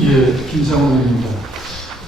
예, 김상훈 의원입니다.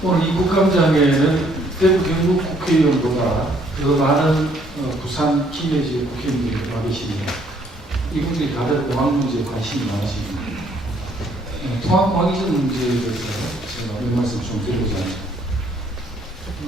오늘 이 국감장에는 대구 경북 국회의원보다 더 많은 어, 부산 김해지 국회의원들이 와 계십니다. 이분들이 다들 공항 문제에 관심이 많으십니다. 어, 이전 문제에 대해서 제가 몇 말씀 좀 드리고자 합니다.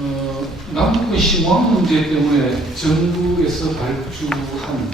어, 남북의 신공항 문제 때문에 정부에서 발주한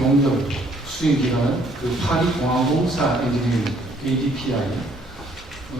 용역 수행기관은 그 파리공항공사 엔지니어링 ADPI 어,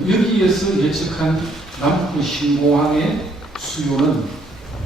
여기에서 예측한 남북 신공항의 수요는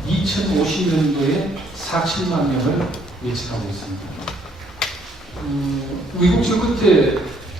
2050년도에 4천만 명을 예측하고 있습니다. 어, 위국적 끝에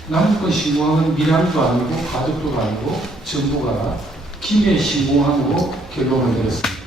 남북 신공항은 밀양도 아니고 가덕도가 아니고 정부가 김해 신공항으로 결론을 내렸습니다.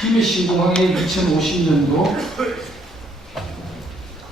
김해 신공항의 2050년도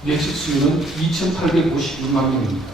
예측 수요는 2,856만 명입니다.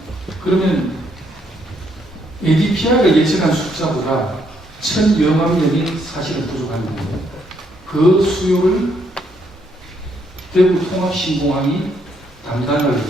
그러면 ADPI가 예측한 숫자보다 1,000여만 명이 사실은 거예요. 그 수요를 대구 통합신공항이 담당을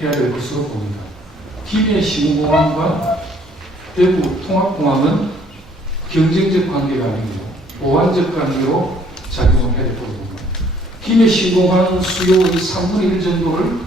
해야 될 것으로 봅니다. 김해 신공항과 대구 통합공항은 경쟁적 관계가 아니고 보완적 관계로 작용을 해야 될 봅니다. 김해 신공항 수요의 3분의 1 정도를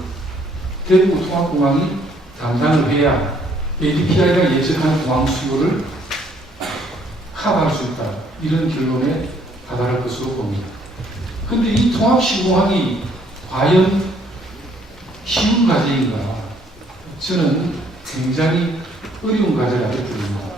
대구 통합공항이 담당을 해야 ADPI가 예측하는 공항 수요를 커버할 수 있다. 이런 결론에 다다를 것으로 봅니다. 근데 이 통합신공항이 과연 쉬운 과제인가? 저는 굉장히 어려운 과제가 되거든요.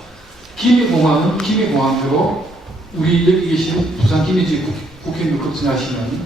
김해공항은 김해공항대로 우리 여기 계신 부산 김해지 국- 국회의원 걱정하시는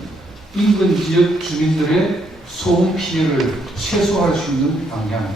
인근 지역 주민들의 소음 피해를 최소화할 수 있는 방향.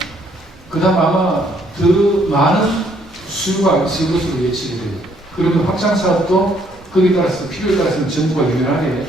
그 다음 아마 더 많은 수요가 있을 것으로 예측이 돼요. 그러면 확장 사업도 거기에 따라서 필요에 따라서는 정부가 유연하게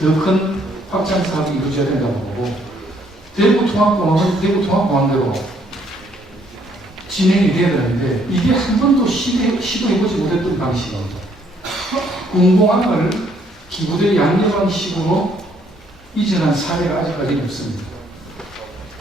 더 큰 확장 사업이 이루어져야 된다고 보고 대구 통합공항은 대구 통합공항대로 진행이 돼야 되는데 이게 한 번도 시도해, 시도해보지 못했던 방식입니다. 공공항을 기부대 양녀 방식으로 이전한 사례가 아직까지는 없습니다.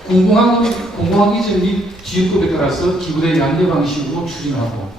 공공항, 공공항 이전 및 지역법에 따라서 기부대 양녀 방식으로 추진하고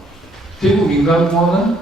대구 민간공항은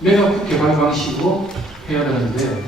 메가국 개발 방식으로 해야 되는데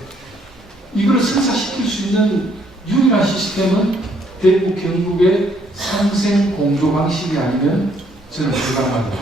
이걸 성사시킬 수 있는 유일한 시스템은 대구 경북의 상생 공조 방식이 아니면 저는 불가능합니다.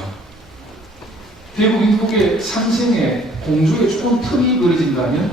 대구 경북의 상생의 공조에 조금 틈이 벌어진다면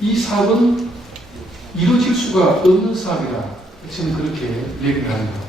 이 사업은 이루어질 수가 없는 사업이라 저는 그렇게 얘기를 합니다.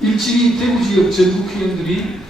일찍이 대구 지역 전 국회의원들이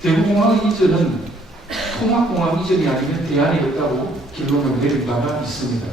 대구공항 이전은 통합공항 이전이 아니면 대안이 없다고 결론을 내린 바가 있습니다.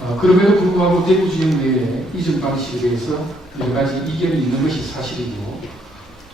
어, 그럼에도 불구하고 대구 지역 내에 이전 방식에 대해서 여러 가지 이견이 있는 것이 사실이고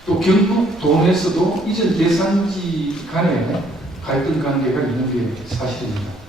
또 경북 도내에서도 이전 대상지 간에 갈등 관계가 있는 게 사실입니다.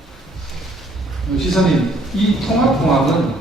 어, 지사님, 이 통합공항은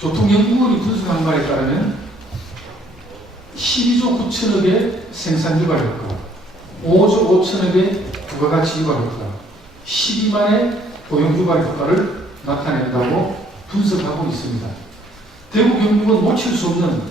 교통연구원이 분석한 바에 따르면 12조 9천억의 생산 유발 효과, 5조 5천억의 부가가치 유발 효과, 12만의 고용 유발 효과를 나타낸다고 분석하고 있습니다. 대구 경북은 놓칠 수 없는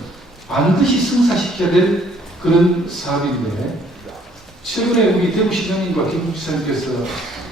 반드시 성사시켜야 될 그런 사업인데 최근에 우리 대구시장님과 경북지사님께서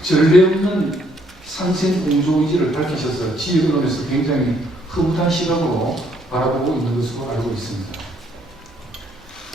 전례 없는 상생 공조 의지를 밝히셔서 지역 언론에서 굉장히 흐뭇한 시각으로 바라보고 있는 것으로 알고 있습니다.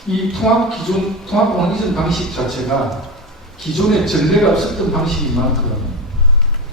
이 통합 기존 통합공항 이전 방식 자체가 기존에 전례가 없었던 방식인 만큼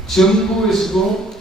정부에서도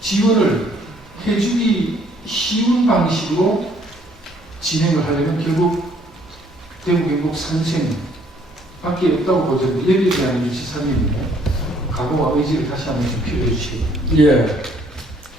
지원을 해주기 쉬운 방식으로 진행을 하려면 결국 대구 경북 상생 밖에 없다고 보는데 여기에 대한 지사님의 각오와 의지를 다시 한번 좀 표현해 주시기. 예,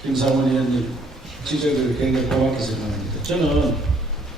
김상원 의원님 지적을 굉장히 고맙게 생각합니다. 저는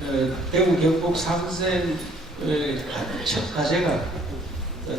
에, 대구 경북 상생의 가- 첫 과제가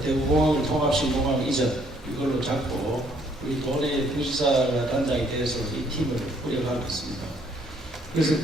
대구공항을 통합신공항 이전 이걸로 잡고 우리 도내 부지사가 단장이 돼서 이 팀을 꾸려가겠습니다. 그래서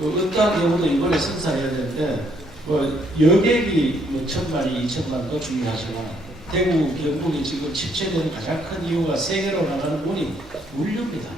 어, 어떠한 경우도 이번에 선사해야 되는데 뭐 여객이 뭐 천만이 이천만도 중요하지만 대구 경북이 지금 침체되는 가장 큰 이유가 세계로 나가는 운이 물류입니다.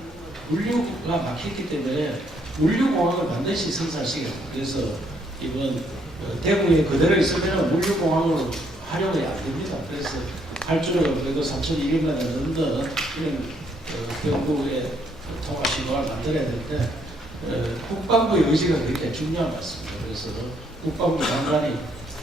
물류가 막혔기 때문에 물류공항을 반드시 성사시켜야 돼요. 그래서 이번 어, 대구에 그대로 있으면 물류공항으로 활용이 안 됩니다. 그래서 할주로 그래도 3,200만 원 넘는 이런 어, 대구의 통합신공을 만들어야 되는데 어, 국방부의 의지가 굉장히 중요한 것 같습니다. 그래서 국방부 장관이 어,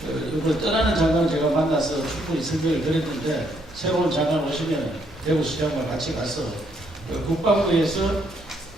이번 떠나는 장관 제가 만나서 충분히 설명을 드렸는데 새로운 장관 오시면 대구 시장과 같이 가서 어, 국방부에서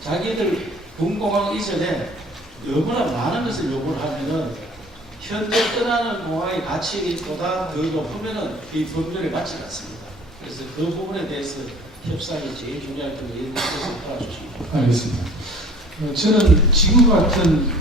자기들 군공항 이전에 너무나 많은 것을 요구를 하면은 현재 떠나는 공항의 가치보다 더 높으면은 이 법률에 맞지 않습니다. 그래서 그 부분에 대해서 협상이 제일 중요할 텐데 이런 것을 도와주십니다. 알겠습니다. 어, 저는 지금 같은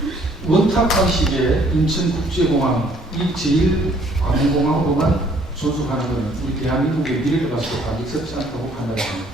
원탑 방식의 인천국제공항이 제일 관공공항으로만 존속하는 것은 우리 대한민국의 미래를 봐서 가직스럽지 않다고 판단합니다.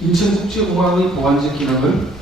인천국제공항의 보안적 기능을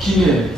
김해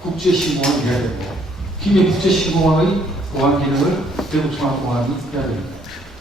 국제신공항이 해야 되고 김해 국제신공항의 보안 기능을 대구통합공항이 해야 됩니다.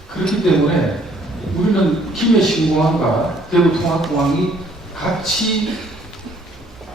그렇기 때문에 우리는 김해 신공항과 대구통합공항이 같이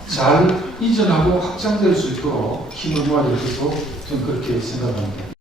잘 이전하고 확장될 수 있도록 힘을 모아야 될 것으로 저는 그렇게 생각합니다.